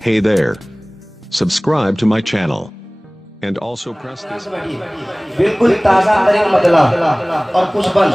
Hey there. Subscribe to my channel. And also press this बिल्कुल ताज़ा तरीन मतला और कुछ बन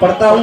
पढ़ता हूँ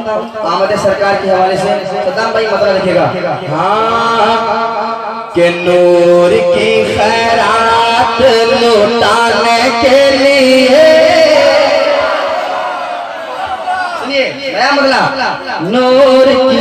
आमद सरकार के हवाले से सदाम भाई मतला लिखेगा हाँ के नूर की खैरात लुटाने के लिए सुनिए नया मतला नूर की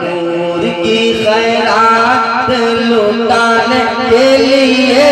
नूर की खैरात लुटाने के लिए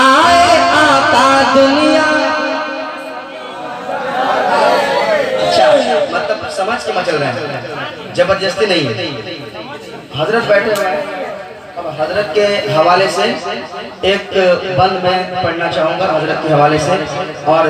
आए आका दुनिया अच्छा मतलब समझ के मचल रहे हैं। ज़बरदस्ती नहीं। है हज़रत बैठे हुए हैं। हज़रत के हवाले से एक बंद मैं पढ़ना चाहूँगा हज़रत के हवाले से। और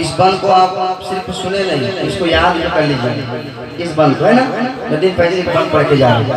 इस बंद को आप सिर्फ़ सुने नहीं, इसको याद भी कर लीजिए। इस बंद को, है ना? नदीम फैजी एक बंद पढ़ के जा रहे हैं।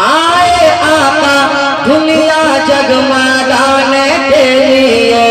आए आका दुनिया जगमगाने के लिए।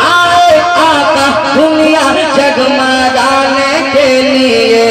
आए आका दुनिया जगमगाने के लिए।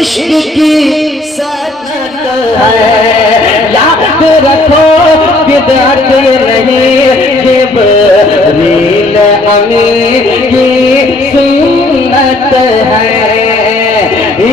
इश्क की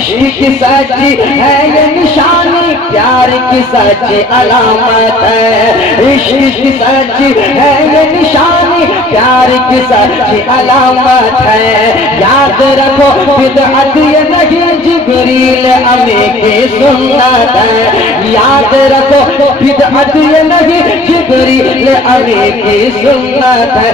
इश्क की सच्ची है, ये निशानी प्यार की सच्ची अलामत है। इश्क की सच्ची है, ये निशानी प्यार की सच्ची अलामत है। याद रखो, बिदअत ये नहीं जिब्रील अमे के सुन्नत है। याद रखो बिदअत ये नहीं, जिब्रील अमे की सुन्नत है।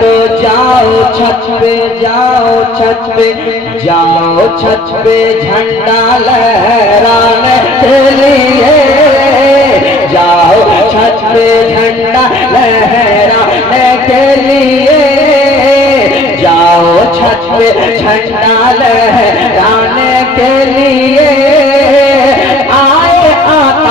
तो जाओ छत पे, जाओ छत पे, जाओ छत पे झंडा लहराने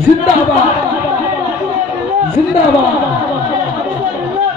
जिंदाबाद। जिंदाबाद।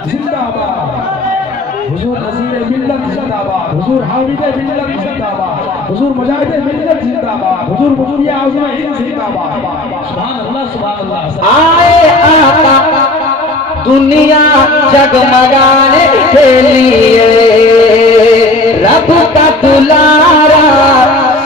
जिंदाबाद। हुजूर नजीर मिल्लत जिंदाबाद। हुजूर हामिद मिल्लत जिंदाबाद। हुजूर मुजाहिद मिल्लत जिंदाबाद। हुजूर मुफ्ती आज़म हिंद जिंदाबाद। सुभान अल्लाह सुभान अल्लाह। आए आका, दुनिया जगमगाने के लिए। रब का दुलारा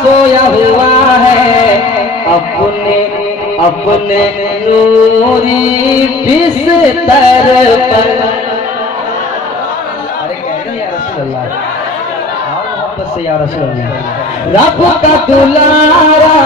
सोया हुआ अपने नूरी बिस्तर पर। रब का दुलारा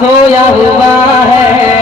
सोया हुआ है।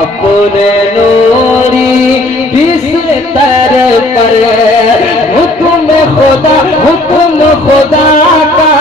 अपने नूरी बिस्तर पर। हुक्म खुदा हुक्म खुदा का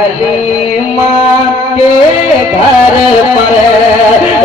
हलीमा के घर पर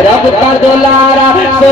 रब का दुलारा सो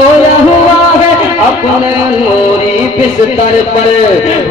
अपने नूरी बिस्तर पर।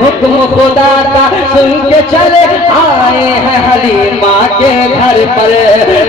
हुक्म खुदा का सुन के चले आए हैं हलीमा के घर पर।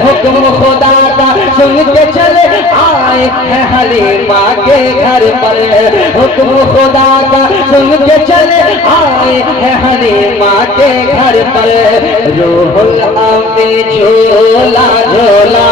हुक्म खुदा का सुन के चले आए हैं हलीमा के घर पर। हुक्म खुदा का सुन के चले आए हैं हलीमा के घर पर। रोहुल अमी झोला झोला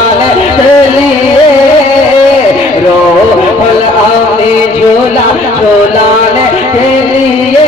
अमी झोला झोलाने के लिए।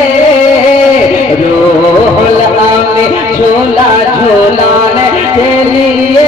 रोहुल अमी झोला झोलाने के लिए।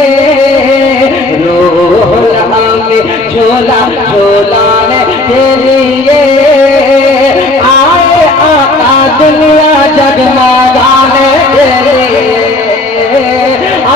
रोहुल अमी झोला झोलाने के लिए। आए आका दुनिया जगमगाने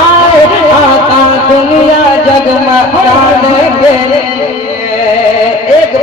आए आका दुनिया जगमगाने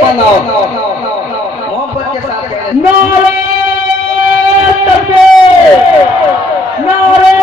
बनाओ मोहब्बत के साथ नारे नारे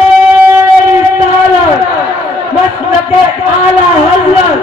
मसलक आला हज़रत।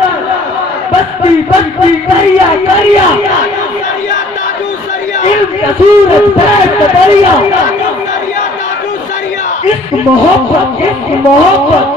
बस्ती बस्ती करिया करिया सूरज बैठ दरिया इश्क मोहब्बत इश्क मोहब्बत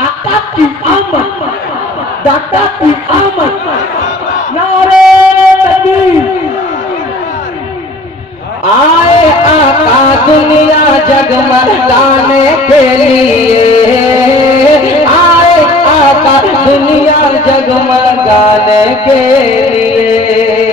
आका की आमद। की आमद। नारे तकबीर आए आका दुनिया जगमगाने के लिए। आए आका दुनिया जगमगाने के लिए।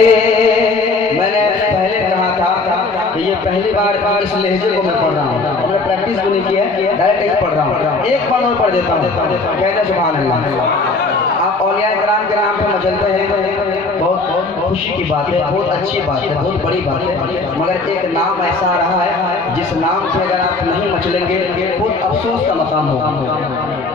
खुशी की बात है, बहुत अच्छी बात है, बहुत बड़ी बात है। मगर एक नाम ऐसा रहा है, जिस नाम से अगर आप नहीं मचलेंगे, बहुत अफसोस का मकाम होगा।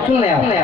सुन तैयार है?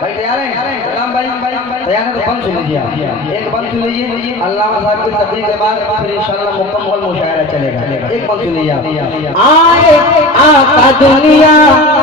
भाई, तैयार है? राम भाई, तैयार है तो बंद सुन लीजिए। एक बंद सुन लीजिए, अल्लाह साहब की तकरीर के बाद फिर इंशाल्लाह मुकम्मल मुशायरा चलेगा। एक बंद सुन लीजिए आए आका दुनिया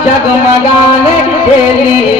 जगमगाने के लिए।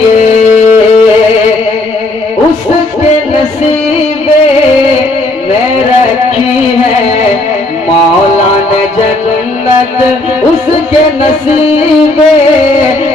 जन्नत उसके नसीबे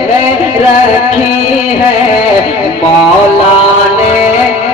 में रखी है। मौला ने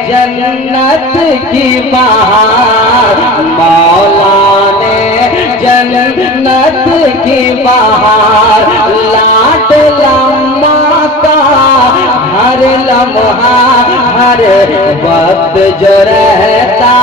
जन्नत की बहार मौला ने जन्नत की बहार। लाट लम्मा का हर लम्हा, हर वक्त जो रहता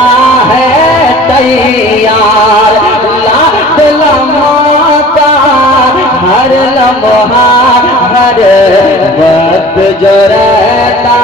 है तैयार। लाट लम्हा का हर लम्हा हर वक्त जो रहता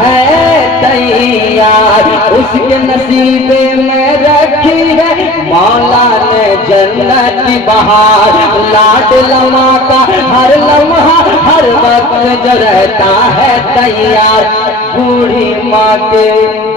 है तैयार, उसके नसीबे में रखी है मौला ने जन्नत बहार। लाड लम्हा का हर लम्हा हर वक्त जो रहता है तैयार। बूढ़ी माँ के,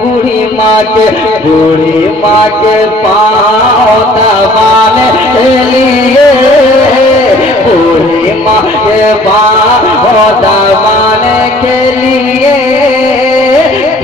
बूढ़ी माँ के, बूढ़ी माँ के पाँव दबाने लिए दबाने के लिए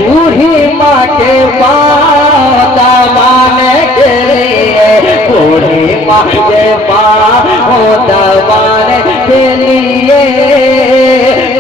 बूढ़ी माँ के पाँव दबाने के लिए, बूढ़ी माँ के पाँव दबाने के लिए,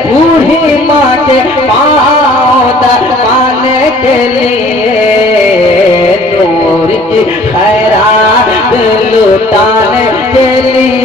बूढ़ी माँ के पाँव दबाने के लिए, नूर की खैरात लुटाने के लिए।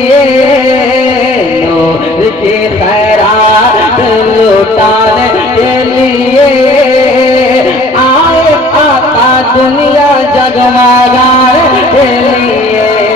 दुनिया लिए।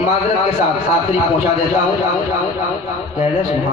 माजरत के साथ पहुँचा देता हूँ।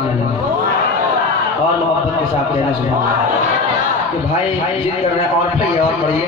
अल्लाह। और मोहब्बत के साथ कहने अल्लाह। कि भाई, जिद कर रहे हैं, और पढ़िए और पढ़िए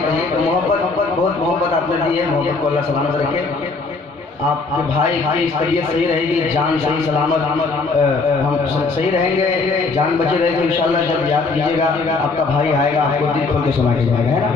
मोहब्बत मोहब्बत, बहुत मोहब्बत आपने दी है, मोहब्बत को अल्लाह सलामत रखे। आपके भाई की तबीयत सही रहेगी, जान सही, सलामत हम सही रहेंगे, जान बचे रहेगी, इंशाल्लाह जब याद कीजिएगा, आपका भाई आएगा, आपको दिल खोल के सुना के जाएगा है ना?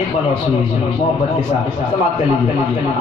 एक बार और सुन लीजिए मोहब्बत के साथ, समाप्त कर लीजिए।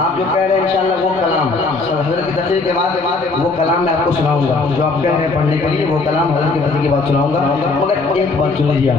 आप जो कह रहे हैं, इंशाल्लाह वो कलाम हज़रत की तस्वीर के बाद वो कलाम मैं आपको सुनाऊँगा। जो आप कह रहे हैं पढ़ने के लिए, वो कलाम हज़रत की तस्वीर के बाद सुनाऊँगा। मगर एक बार सुन लीजिए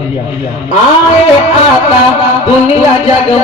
आए आका दुनिया के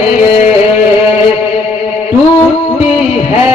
लिए। टूटी है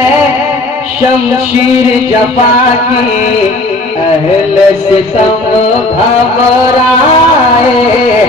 शमशीर जफा की, अहल सितम घबराए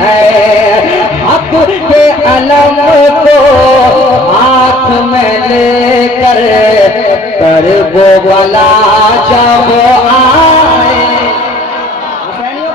हैं। हक के अलम को हाथ में लेकर कर वो वाला जब आए।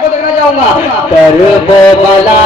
को देखना कर वो बला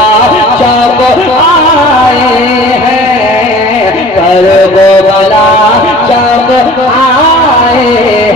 जब आए हैं। कर वो बला जब आए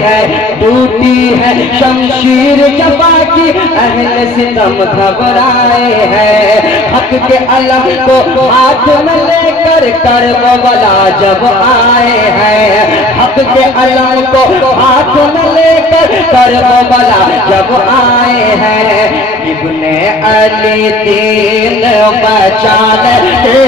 हैं, टूटी है शमशीर जबा की, अहल सितम घबराए हैं। हक के अलग को हाथ में लेकर कर वो बला जब आए हैं, हक के अलग को हाथ में लेकर कर वो बला जब आए हैं। इब्ने अली दीन बचाने के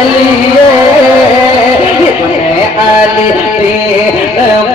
लिए अली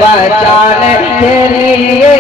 बचाने के लिए।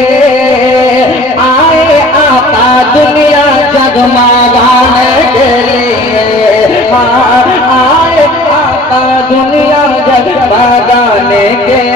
आए आका दुनिया जगमगाने के लिए। हाँ आए आका दुनिया जगमगाने के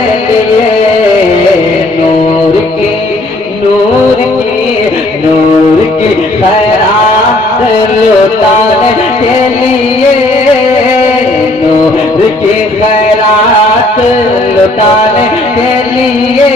खैरात लुटाने के लिए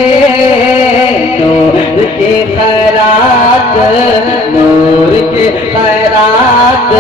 नूर की खैरात नूर की खैरात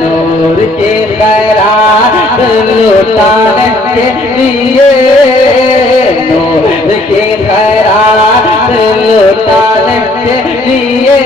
नूर की खैरात लुटाने के लिए नूर की खैरात लुटाने के लिए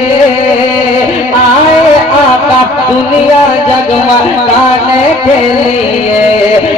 आए आका दुनिया जगमगाने के लिए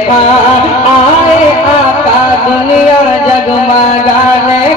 हाँ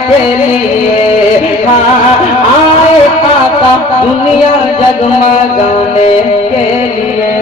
के लिए हाँ आए आका दुनिया जगमगाने के लिए।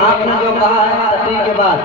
आपने जो कहा है के बाद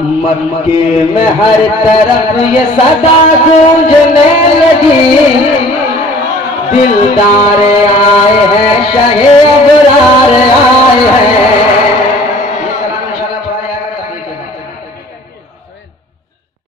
मक्के में हर तरफ़ ये सदा गूंजने लगी। दिलदार आए हैं, शहे अबरार